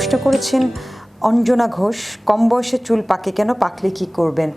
প্রশ্ন করেছেন অঞ্জনা ঘোষ। কম বয়সে চুল পাকে কেন? পাকলে কি করবেন?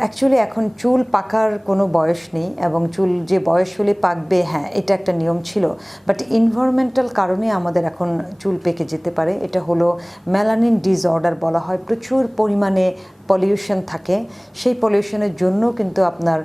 অ্যাকচুয়ালি এখন চুল পাকার কোনো বয়স নেই এবং চুল যে বয়স হলে পাকবে হ্যাঁ এটা একটা নিয়ম ছিল। বাট ইনভারমেন্টাল কারণে আমাদের এখন চুল পেকে যেতে পারে। এটা হলো মেলানিন ডিসঅর্ডার বলা হয়। প্রচুর পরিমাণে পলিউশন থাকে, সেই পলিউশনের জন্য কিন্তু আপনার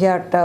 হেয়ারটা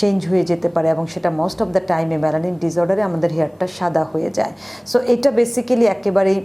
চেঞ্জ হয়ে যেতে পারে এবং সেটা মোস্ট অফ দ্য টাইমে মেলানিন ডিসঅর্ডারে আমাদের হেয়ারটা সাদা হয়ে যায়। সো এটা বেসিক্যালি একেবারেই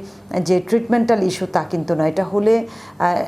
যে ট্রিটমেন্টাল ইস্যু তা কিন্তু নয়। এটা হলে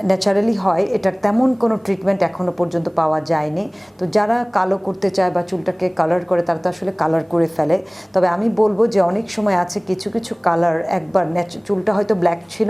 ন্যাচারালি হয়। এটার তেমন কোনো ট্রিটমেন্ট এখনও পর্যন্ত পাওয়া যায়নি। তো যারা কালো করতে চায় বা চুলটাকে কালার করে, তারা তো আসলে কালার করে ফেলে। তবে আমি বলব যে অনেক সময় আছে কিছু কিছু কালার একবার চুলটা হয়তো ব্ল্যাক ছিল,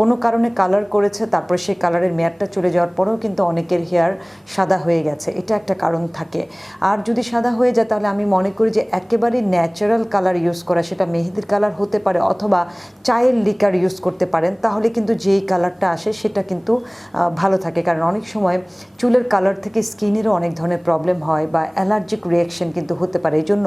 কোনো কারণে কালার করেছে, তারপরে সেই কালারের মেয়াদটা চলে যাওয়ার পরেও কিন্তু অনেকের হেয়ার সাদা হয়ে গেছে। এটা একটা কারণ থাকে। আর যদি সাদা হয়ে যায়, তাহলে আমি মনে করি যে একেবারেই ন্যাচারাল কালার ইউজ করা, সেটা মেহেদির কালার হতে পারে অথবা চায়ের লিকার ইউজ করতে পারেন, তাহলে কিন্তু যেই কালারটা আসে, সেটা কিন্তু ভালো থাকে। কারণ অনেক সময় চুলের কালার থেকে স্কিনেরও অনেক ধরনের প্রবলেম হয় বা অ্যালার্জিক রিয়াকশন কিন্তু হতে পারে। এই জন্য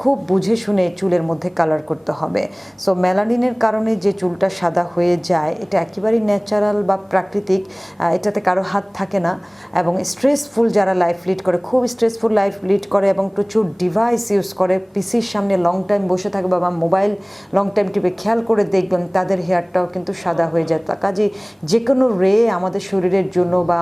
খুব বুঝে শুনে চুলের মধ্যে কালার করতে হবে। সো মেলানিনের কারণে যে চুলটা সাদা হয়ে যায়, এটা একেবারেই ন্যাচারাল বা প্রাকৃতিক আহ, এটাতে কারও হাত থাকে না এবং স্ট্রেসফুল যারা লাইফ লিড করে খুব স্ট্রেসফুল লাইফ লিড করে এবং প্রচুর ডিভাইস ইউজ করে পিসির সামনে লং টাইম বসে থাকবে বা মোবাইল লং টাইম টিপে খেয়াল করে দেখবেন তাদের হেয়ারটাও কিন্তু সাদা হয়ে যায়। তা কাজে যে কোনো রে আমাদের শরীরের জন্য বা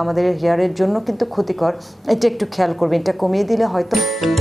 আমাদের হেয়ারের জন্য কিন্তু ক্ষতিকর এটা একটু খেয়াল করবেন এটা কমিয়ে দিলে হয়তো